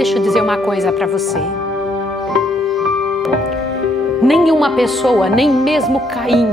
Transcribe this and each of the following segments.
Deixa eu dizer uma coisa para você. Nenhuma pessoa, nem mesmo Caim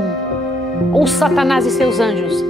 ou Satanás e seus anjos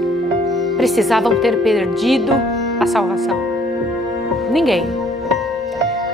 precisavam ter perdido a salvação. Ninguém.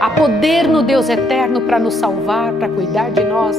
Há poder no Deus eterno para nos salvar, para cuidar de nós,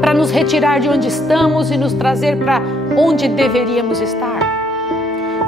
para nos retirar de onde estamos e nos trazer para onde deveríamos estar.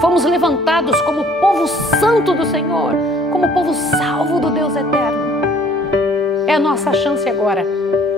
Fomos levantados como povo santo do Senhor, como povo salvo do Deus eterno. É a nossa chance agora.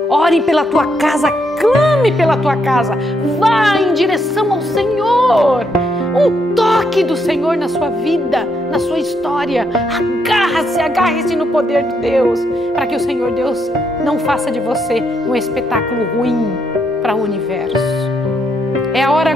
Ore pela tua casa, clame pela tua casa, vá em direção ao Senhor. Um toque do Senhor na sua vida, na sua história. Agarra-se, agarre-se no poder de Deus, para que o Senhor Deus não faça de você um espetáculo ruim para o universo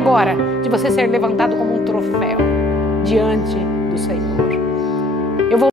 agora de você ser levantado como um troféu diante do Senhor. Eu vou